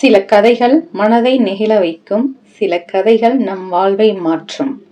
சில கதைகள் மனதை நெகிழ வைக்கும் சில கதைகள் நம் வாழ்வை மாற்றும்.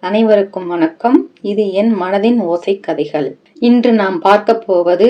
அனைவருக்கும் வணக்கம். இது என் மனதின் ஓசை கதைகள். இன்று நாம் பார்க்க போவது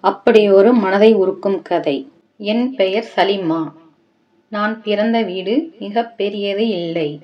அப்படியொரு மனதை உருக்கும் கதை. என் பெயர் சலிமா. நான் பிறந்த வீடு மிக பெரியது இல்லை.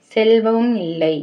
செல்வமும் இல்லை.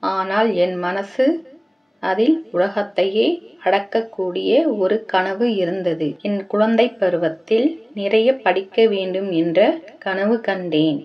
ஆனால் என் மனசு அதில் உலகத்தையே அடக்கக்கூடிய ஒரு கனவு இருந்தது. என் குழந்தை பருவத்தில் நிறைய படிக்க வேண்டும் என்ற கனவு கண்டேன்.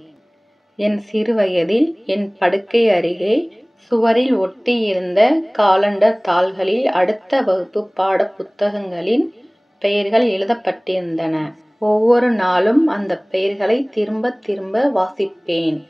என் சிறுவயதில் என் படுக்கை அருகே சுவரில் ஒட்டியிருந்த காலண்டர் தாள்களில் அடுத்த வகுப்பு பாட புத்தகங்களின் பெயர்கள் எழுதப்பட்டிருந்தன. ஒவ்வொரு நாளும் அந்த பெயர்களை திரும்ப திரும்ப வாசிப்பேன்.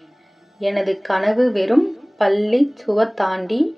எனது கனவு வெறும் பள்ளி சுவர் தாண்டி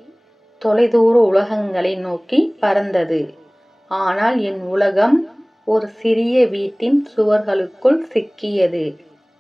தொலைதூர உலகங்களை நோக்கி பறந்தது. ஆனால் என் உலகம் ஒரு சிறிய வீட்டின் சுவர்களுக்குள் சிக்கியது.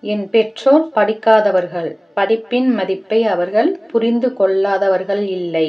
என் பெற்றோர் படிக்காதவர்கள் படிப்பின் மதிப்பை அவர்கள் புரிந்து கொள்ளாதவர்கள் இல்லை.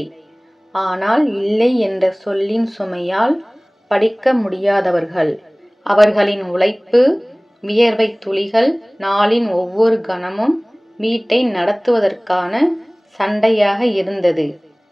ஆனால் இல்லை என்ற சொல்லின் சுமையால் படிக்க முடியாதவர்கள். அவர்களின் உழைப்பு வியர்வை துளிகள் நாளின் ஒவ்வொரு கணமும் வீட்டை நடத்துவதற்கான சண்டையாக இருந்தது.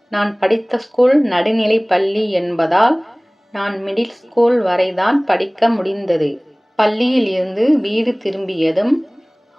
நான் படித்த ஸ்கூல் நடுநிலை பள்ளி என்பதால் நான் மிடில் ஸ்கூல் வரைதான் படிக்க முடிந்தது. பள்ளியில் இருந்து வீடு திரும்பியதும்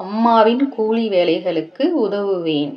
அம்மாவின் கூலி வேலைகளுக்கு உதவுவேன்.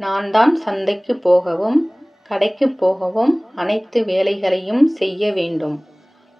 நான் தான் சந்தைக்கு போகவும் கடைக்கு போகவும் அனைத்து வேலைகளையும் செய்ய வேண்டும்.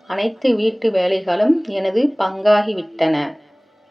அனைத்து வீட்டு வேலைகளும் எனது பங்காகிவிட்டன.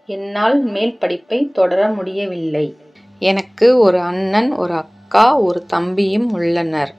என்னால் மேல் படிப்பை தொடர முடியவில்லை. எனக்கு ஒரு அண்ணன் ஒரு அக்கா அக்கா ஒரு தம்பியும் உள்ளனர்.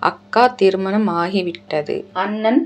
அக்கா திருமணம் ஆகிவிட்டது. அண்ணன்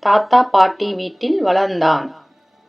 தாத்தா பாட்டி வீட்டில் வளர்ந்தான்.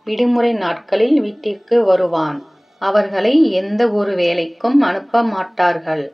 விடுமுறை நாட்களில் வீட்டிற்கு வருவான். அவர்களை எந்த ஒரு வேலைக்கும் அனுப்ப மாட்டார்கள்.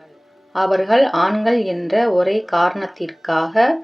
அவர்கள் ஆண்கள் என்ற ஒரே காரணத்திற்காக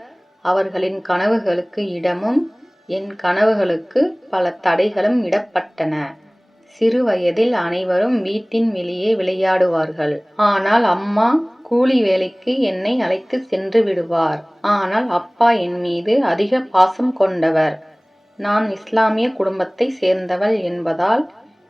அவர்களின் கனவுகளுக்கு இடமும் என் கனவுகளுக்கு பல தடைகளும் இடப்பட்டன. சிறு வயதில் அனைவரும் வீட்டின் வெளியே விளையாடுவார்கள். ஆனால் அம்மா கூலி வேலைக்கு என்னை அழைத்து சென்று விடுவார். ஆனால் அப்பா என் மீது அதிக பாசம் கொண்டவர். நான் இஸ்லாமிய குடும்பத்தை சேர்ந்தவள் என்பதால்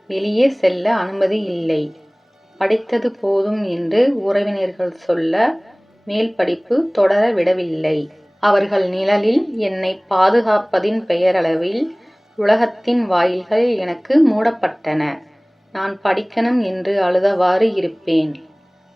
வெளியே செல்ல அனுமதி இல்லை. படித்தது போதும் என்று உறவினர்கள் சொல்ல மேல் படிப்பு தொடர விடவில்லை. அவர்கள் நிழலில் என்னை பாதுகாப்பதின் பெயரளவில் உலகத்தின் வாயில்கள் எனக்கு மூடப்பட்டன. நான் படிக்கணும் என்று அழுதவாறு இருப்பேன்.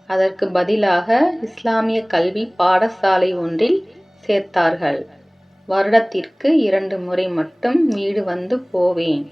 அதற்கு பதிலாக இஸ்லாமிய கல்வி பாடசாலை ஒன்றில் சேர்த்தார்கள். வருடத்திற்கு இரண்டு முறை மட்டும் வீடு வந்து போவேன்.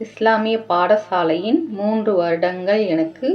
இஸ்லாமிய பாடசாலையின் மூன்று வருடங்கள் எனக்கு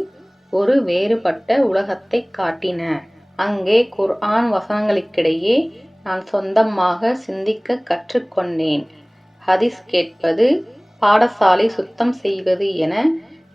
ஒரு வேறுபட்ட உலகத்தை காட்டின. அங்கே குர்ஆன் வசனங்களுக்கிடையே நான் சொந்தமாக சிந்திக்க கற்றுக்கொண்டேன். ஹதீஸ் கேட்பது பாடசாலை சுத்தம் செய்வது என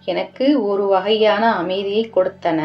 எனக்கு ஒரு வகையான அமைதியை கொடுத்தன.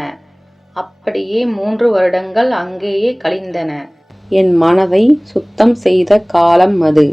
அப்படியே மூன்று வருடங்கள் அங்கேயே கழிந்தன. என் மனதை சுத்தம் செய்த காலம் அது.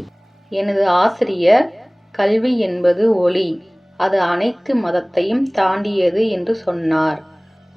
எனது ஆசிரியர் கல்வி என்பது ஒளி. அது அனைத்து மதத்தையும் தாண்டியது என்று சொன்னார்.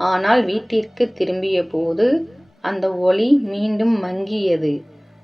ஆனால் வீட்டிற்கு திரும்பிய போது அந்த ஒளி மீண்டும் மங்கியது.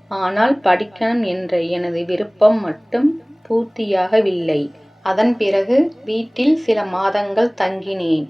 ஆனால் படிக்கணும் என்ற எனது விருப்பம் மட்டும் பூர்த்தியாகவில்லை. அதன் பிறகு வீட்டில் சில மாதங்கள் தங்கினேன்.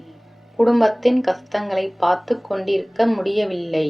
குடும்பத்தின் கஷ்டங்களை பார்த்து கொண்டிருக்க முடியவில்லை.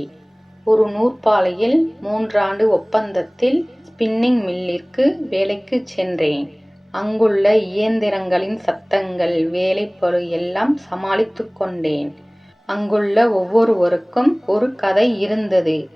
ஒரு நூற்பாலையில் மூன்றாண்டு ஒப்பந்தத்தில் ஸ்பின்னிங் மில்லிற்கு வேலைக்கு சென்றேன். அங்குள்ள இயந்திரங்களின் சத்தங்கள் வேலைப்பளு எல்லாம் சமாளித்து கொண்டேன். அங்குள்ள ஒவ்வொருவருக்கும் ஒரு கதை இருந்தது.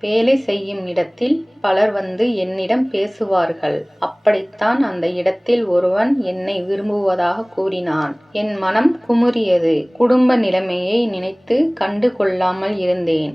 வேலை செய்யும் இடத்தில் பலர் வந்து என்னிடம் பேசுவார்கள். அப்படித்தான் அந்த இடத்தில் ஒருவன் என்னை விரும்புவதாக கூறினான். என் மனம் குமுறியது. குடும்ப நிலைமையை நினைத்து கண்டு கொள்ளாமல் இருந்தேன்.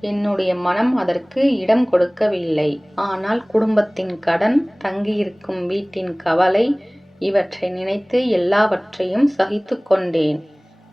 என்னுடைய மனம் அதற்கு இடம் கொடுக்கவில்லை. ஆனால் குடும்பத்தின் கடன் தங்கியிருக்கும் வீட்டின் கவலை இவற்றை நினைத்து எல்லாவற்றையும் சகித்து கொண்டேன்.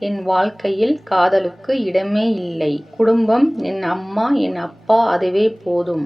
என் வாழ்க்கையில் காதலுக்கு இடமே இல்லை. குடும்பம் என் அம்மா என் அப்பா அதுவே போதும்.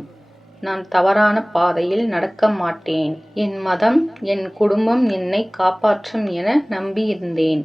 நான் தவறான பாதையில் நடக்க மாட்டேன். என் மதம் என் குடும்பம் என்னை காப்பாற்றும் என நம்பியிருந்தேன்.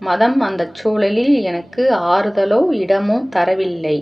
மதம் அந்த சூழலில் எனக்கு ஆறுதலோ இடமோ தரவில்லை.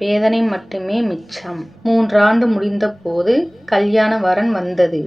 வேதனை மட்டுமே மிச்சம். மூன்றாண்டு முடிந்தபோது கல்யாண வரன் வந்தது.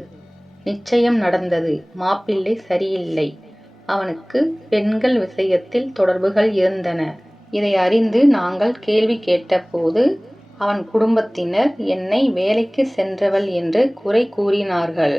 நிச்சயம் நடந்தது. மாப்பிள்ளை சரியில்லை. அவனுக்கு பெண்கள் விஷயத்தில் தொடர்புகள் இருந்தன. இதை அறிந்து நாங்கள் கேள்வி கேட்டபோது அவன் குடும்பத்தினர் என்னை வேலைக்கு சென்றவள் என்று குறை கூறினார்கள்.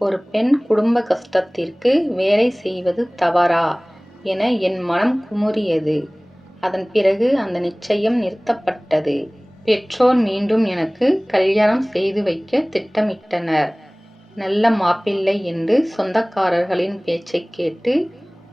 ஒரு பெண் குடும்ப கஷ்டத்திற்கு வேலை செய்வது தவறா என என் மனம் குமுறியது. அதன் பிறகு அந்த நிச்சயம் நிறுத்தப்பட்டது. பெற்றோர் மீண்டும் எனக்கு கல்யாணம் செய்து வைக்க திட்டமிட்டனர். நல்ல மாப்பிள்ளை என்று சொந்தக்காரர்களின் பேச்சைக் கேட்டு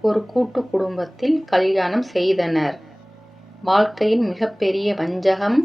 ஒரு கூட்டு குடும்பத்தில் கல்யாணம் செய்தனர். வாழ்க்கையில் மிகப்பெரிய வஞ்சகம்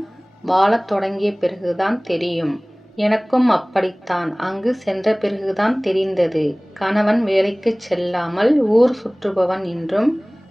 வாழத் தொடங்கிய பிறகுதான் தெரியும். எனக்கும் அப்படித்தான். அங்கு சென்ற பிறகுதான் தெரிந்தது. கணவன் வேலைக்கு செல்லாமல் ஊர் சுற்றுபவன் என்றும்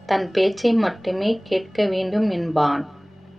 தன் பேச்சை மட்டுமே கேட்க வேண்டும் என்பான்.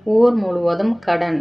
ஊர் முழுவதும் கடன்.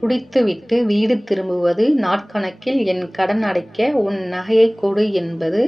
குடித்துவிட்டு வீடு திரும்புவது நாட்கணக்கில் என் கடன் அடைக்க உன் நகையை கொடு என்பது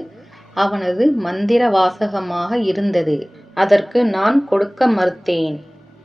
அவனது மந்திர வாசகமாக இருந்தது. அதற்கு நான் கொடுக்க மறுத்தேன்.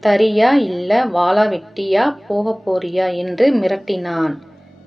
தரியா இல்ல வாளா வெட்டியா போக போறியா என்று மிரட்டினான்.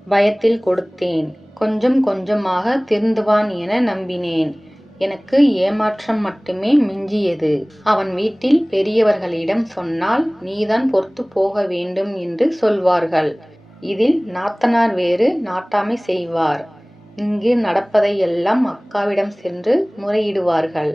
பயத்தில் கொடுத்தேன். கொஞ்சம் கொஞ்சமாக திருந்துவான் என நம்பினேன். எனக்கு ஏமாற்றம் மட்டுமே மிஞ்சியது. அவன் வீட்டில் பெரியவர்களிடம் சொன்னால் நீதான் பொறுத்து போக வேண்டும் என்று சொல்வார்கள். இதில் நாத்தனார் வேறு நாட்டாமை செய்வார். இங்கு நடப்பதையெல்லாம் அக்காவிடம் சென்று முறையிடுவார்கள்.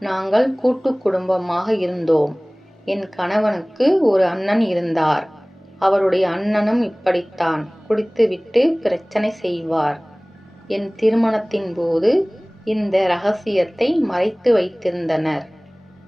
நாங்கள் கூட்டு குடும்பமாக இருந்தோம். என் கணவனுக்கு ஒரு அண்ணன் இருந்தார். அவருடைய அண்ணனும் இப்படித்தான். குடித்துவிட்டு பிரச்சனை செய்வார். என் திருமணத்தின் போது இந்த ரகசியத்தை மறைத்து வைத்திருந்தனர்.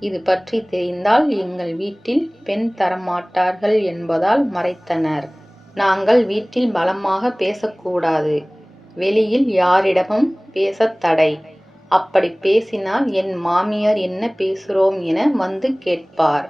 இது பற்றி தெரிந்தால் எங்கள் வீட்டில் பெண் தரமாட்டார்கள் என்பதால் மறைத்தனர். நாங்கள் வீட்டில் பலமாக பேசக்கூடாது. வெளியில் யாரிடமும் பேசத் தடை. அப்படி பேசினால் என் மாமியார் என்ன பேசுகிறோம் என வந்து கேட்பார்.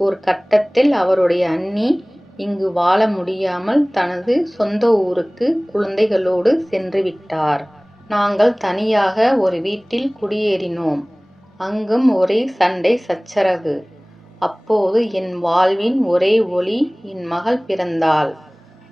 ஒரு கட்டத்தில் அவருடைய அண்ணி இங்கு வாழ முடியாமல் தனது சொந்த ஊருக்கு குழந்தைகளோடு சென்று விட்டார். நாங்கள் தனியாக ஒரு வீட்டில் குடியேறினோம். அங்கும் ஒரே சண்டை சச்சரவு. அப்போது என் வாழ்வின் ஒரே ஒளி என் மகள் பிறந்தாள்.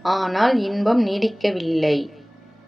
ஆனால் இன்பம் நீடிக்கவில்லை.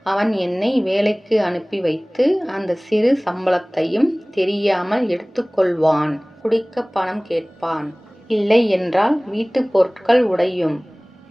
அவன் என்னை வேலைக்கு அனுப்பி வைத்து அந்த சிறு சம்பளத்தையும் தெரியாமல் எடுத்துக்கொள்வான். குடிக்க பணம் கேட்பான். இல்லை என்றால் வீட்டு பொருட்கள் உடையும்.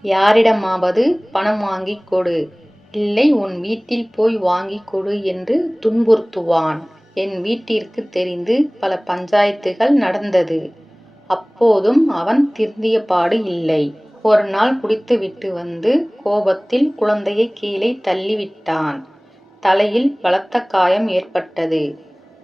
யாரிடமாவது பணம் வாங்கிக் கொடு. இல்லை உன் வீட்டில் போய் வாங்கிக் கொடு என்று துன்புறுத்துவான். என் வீட்டிற்கு தெரிந்து பல பஞ்சாயத்துகள் நடந்தது. அப்போதும் அவன் திருந்திய பாடு இல்லை. ஒரு நாள் குடித்துவிட்டு வந்து கோபத்தில் குழந்தையை கீழே தள்ளிவிட்டான். தலையில் பலத்த காயம் ஏற்பட்டது.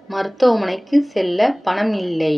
மருத்துவமனைக்கு செல்ல பணம் இல்லை.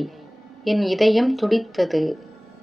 என் இதயம் துடித்தது.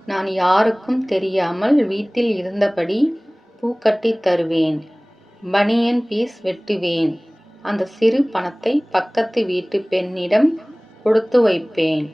நான் யாருக்கும் தெரியாமல் வீட்டில் இருந்தபடி பூக்கட்டி தருவேன். பனியன் பீஸ் வெட்டுவேன். அந்த சிறு பணத்தை பக்கத்து வீட்டு பெண்ணிடம் கொடுத்து வைப்பேன்.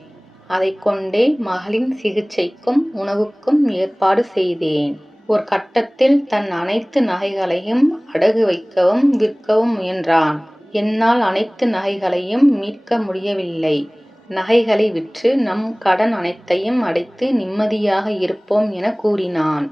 அதை கொண்டே மகளின் சிகிச்சைக்கும் உணவுக்கும் ஏற்பாடு செய்தேன். ஒரு கட்டத்தில் தன் அனைத்து நகைகளையும் அடகு வைக்கவும் விற்கவும் முயன்றான். என்னால் அனைத்து நகைகளையும் மீட்க முடியவில்லை. நகைகளை விற்று நம் கடன் அனைத்தையும் அடைத்து நிம்மதியாக இருப்போம் என கூறினான்.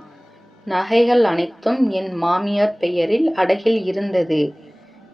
நகைகள் அனைத்தும் என் மாமியார் பெயரில் அடகில் இருந்தது.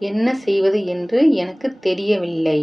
என்ன செய்வது என்று எனக்கு தெரியவில்லை.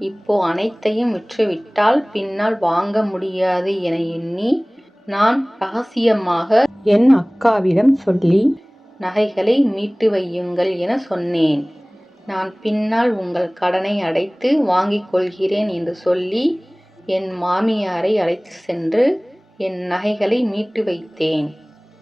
இப்போ அனைத்தையும் விற்றுவிட்டால் பின்னால் வாங்க முடியாது என எண்ணி நான் ரகசியமாக என் அக்காவிடம் சொல்லி நகைகளை மீட்டு வையுங்கள் என சொன்னேன். நான் பின்னால் உங்கள் கடனை அடைத்து வாங்கிக் கொள்கிறேன் என்று சொல்லி என் மாமியாரை அழைத்து சென்று என் நகைகளை மீட்டு வைத்தேன்.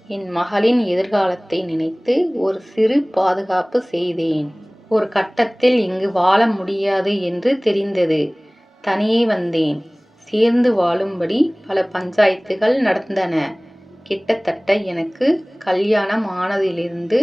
என் மகளின் எதிர்காலத்தை நினைத்து ஒரு சிறு பாதுகாப்பு செய்தேன். ஒரு கட்டத்தில் இங்கு வாழ முடியாது என்று தெரிந்தது. தனியே வந்தேன். சேர்ந்து வாழும்படி பல பஞ்சாயத்துகள் நடந்தன. கிட்டத்தட்ட எனக்கு கல்யாணம் ஆனதிலிருந்து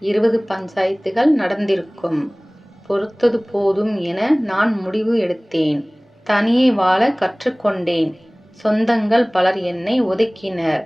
இருபது பஞ்சாயத்துகள் நடந்திருக்கும். பொறுத்தது போதும் என நான் முடிவு எடுத்தேன். தனியே வாழ கற்றுக்கொண்டேன். சொந்தங்கள் பலர் என்னை ஒதுக்கினர்.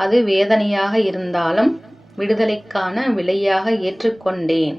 அது வேதனையாக இருந்தாலும் விடுதலைக்கான விலையாக ஏற்றுக்கொண்டேன்.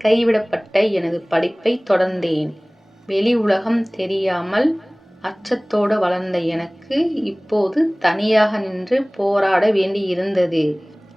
கைவிடப்பட்ட எனது படிப்பை தொடர்ந்தேன். வெளி உலகம் தெரியாமல் அச்சத்தோடு வளர்ந்த எனக்கு இப்போது தனியாக நின்று போராட வேண்டியிருந்தது.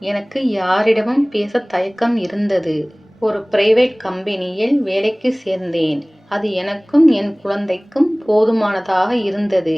எனக்கு யாரிடமும் பேச தயக்கம் இருந்தது. ஒரு பிரைவேட் கம்பெனியில் வேலைக்கு சேர்ந்தேன். அது எனக்கும் என் குழந்தைக்கும் போதுமானதாக இருந்தது.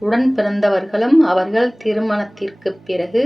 உடன் பிறந்தவர்களும் அவர்கள் திருமணத்திற்குப் பிறகு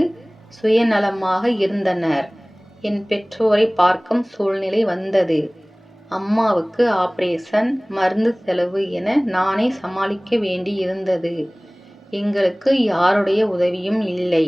சுயநலமாக இருந்தனர். என் பெற்றோரை பார்க்கும் சூழ்நிலை வந்தது. அம்மாவுக்கு ஆபரேஷன் மருந்து செலவு என நானே சமாளிக்க வேண்டி இருந்தது எங்களுக்கு யாருடைய உதவியும் இல்லை.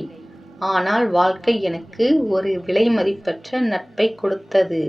ஆனால் வாழ்க்கை எனக்கு ஒரு விலைமதிப்பற்ற நட்பை கொடுத்தது.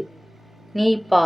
நீ பா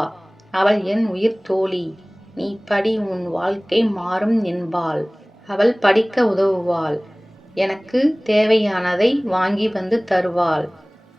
அவள் என் உயிர் தோழி. நீ படி உன் வாழ்க்கை மாறும் என்பாள். அவள் படிக்க உதவுவாள். எனக்கு தேவையானதை வாங்கி வந்து தருவாள்.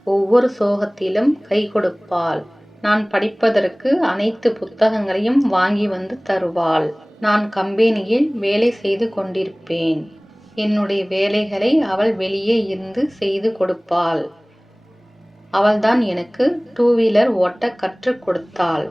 ஒவ்வொரு சோகத்திலும் கை கொடுப்பாள். நான் படிப்பதற்கு அனைத்து புத்தகங்களையும் வாங்கி வந்து தருவாள். நான் கம்பெனியில் வேலை செய்து கொண்டிருப்பேன். என்னுடைய வேலைகளை அவள் வெளியே இருந்து செய்து கொடுப்பாள். அவள்தான் எனக்கு டூ வீலர் ஓட்ட கற்றுக் கொடுத்தாள்.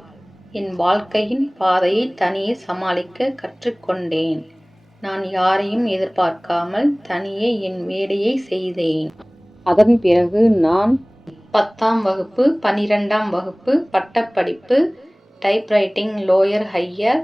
என் வாழ்க்கையின் பாதையை தனியே சமாளிக்க கற்றுக்கொண்டேன். நான் யாரையும் எதிர்பார்க்காமல் தனியே என் வேலையை செய்தேன். அதன் பிறகு நான் பத்தாம் வகுப்பு பன்னிரெண்டாம் வகுப்பு பட்டப்படிப்பு typewriting lower higher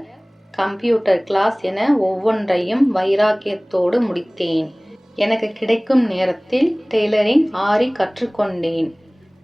computer class என ஒவ்வொன்றையும் வைராக்கியத்தோடு முடித்தேன். எனக்கு கிடைக்கும் நேரத்தில் டெய்லரிங் ஆரி கற்றுக்கொண்டேன்.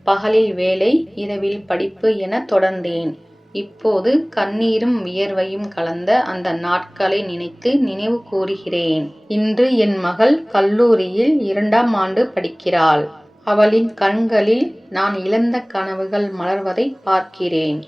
பகலில் வேலை இரவில் படிப்பு என தொடர்ந்தேன். இப்போது கண்ணீரும் வியர்வையும் கலந்த அந்த நாட்களை நினைத்து நினைவு கூறுகிறேன். இன்று என் மகள் கல்லூரியில் இரண்டாம் ஆண்டு படிக்கிறாள். அவளின் கண்களில் நான் இழந்த கனவுகள் மலர்வதை பார்க்கிறேன்.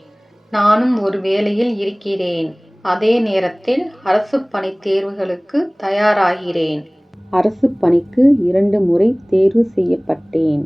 நானும் ஒரு வேலையில் இருக்கிறேன். அதே நேரத்தில் அரசு பணி தேர்வுகளுக்கு தயாராகிறேன். அரசு பணிக்கு இரண்டு முறை தேர்வு செய்யப்பட்டேன்.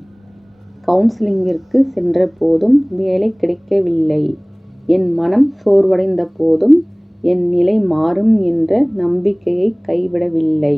கவுன்சிலிங்கிற்கு சென்ற போதும் வேலை கிடைக்கவில்லை. என் மனம் சோர்வடைந்த போதும் என் நிலை மாறும் என்ற நம்பிக்கையை கைவிடவில்லை.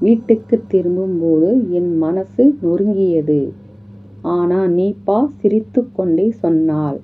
வீட்டுக்கு திரும்பும்போது என் மனசு நொறுங்கியது. ஆனா நீப்பா சிரித்து கொண்டே சொன்னாள்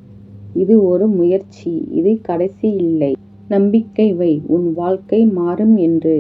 இது ஒரு முயற்சி இது கடைசி இல்லை. நம்பிக்கை வை உன் வாழ்க்கை மாறும் என்று.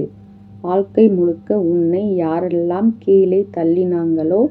வாழ்க்கை முழுக்க உன்னை யாரெல்லாம் கீழே தள்ளினாங்களோ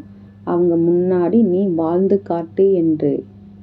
அவங்க முன்னாடி நீ வாழ்ந்து காட்டு என்று.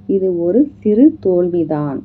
இது ஒரு சிறு தோல்விதான்.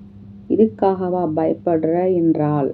இதுக்காகவா பயப்படுற? என்றாள்.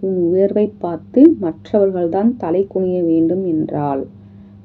உன் உயர்வை பார்த்து மற்றவர்கள்தான் தலை குனிய வேண்டும் என்றாள்.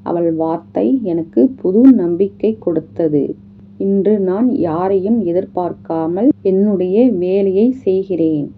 அவள் வார்த்தை எனக்கு புது நம்பிக்கை கொடுத்தது. இன்று நான் யாரையும் எதிர்பார்க்காமல் என்னுடைய வேலையை செய்கிறேன்.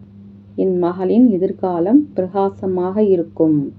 என் மகளின் எதிர்காலம் பிரகாசமாக இருக்கும்.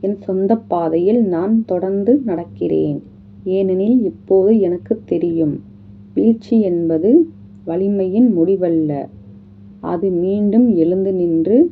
என் சொந்த பாதையில் நான் தொடர்ந்து நடக்கிறேன். ஏனெனில் இப்போது எனக்கு தெரியும். வீழ்ச்சி என்பது வலிமையின் முடிவல்ல. அது மீண்டும் எழுந்து நின்று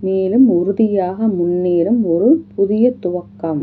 மேலும் உறுதியாக முன்னேறும் ஒரு புதிய துவக்கம்.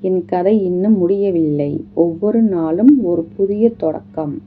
என் கதை இன்னும் முடியவில்லை. ஒவ்வொரு நாளும் ஒரு புதிய தொடக்கம்.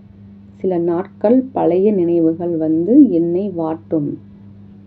சில நாட்கள் பழைய நினைவுகள் வந்து என்னை வாட்டும்.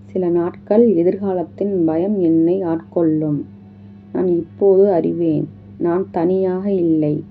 சில நாட்கள் எதிர்காலத்தின் பயம் என்னை ஆட்கொள்ளும். நான் இப்போது அறிவேன். நான் தனியாக இல்லை.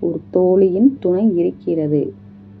ஒரு தோழியின் துணை இருக்கிறது.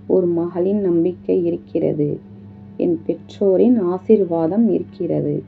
ஒரு மகளின் நம்பிக்கை இருக்கிறது. என் பெற்றோரின் ஆசீர்வாதம் இருக்கிறது.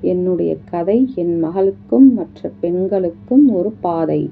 என்னுடைய கதை என் மகளுக்கும் மற்ற பெண்களுக்கும் ஒரு பாதை.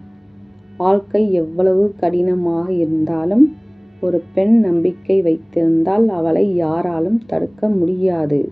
வாழ்க்கை எவ்வளவு கடினமாக இருந்தாலும் ஒரு பெண் நம்பிக்கை வைத்திருந்தால் அவளை யாராலும் தடுக்க முடியாது.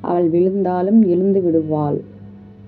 அவள் விழுந்தாலும் எழுந்து விடுவாள்.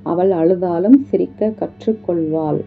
அவள் அழுதாலும் சிரிக்க கற்றுக்கொள்வாள்.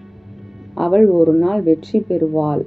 அவள் ஒரு நாள் வெற்றி பெறுவாள்.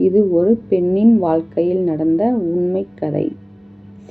இது ஒரு பெண்ணின் வாழ்க்கையில் நடந்த உண்மை கதை.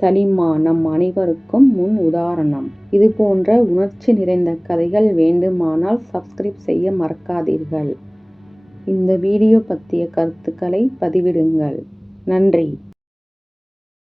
சலிமா நம் அனைவருக்கும் முன் உதாரணம். இது போன்ற உணர்ச்சி நிறைந்த கதைகள் வேண்டுமானால் சப்ஸ்கிரைப் செய்ய மறக்காதீர்கள். இந்த வீடியோ பற்றிய கருத்துக்களை பதிவிடுங்கள். நன்றி.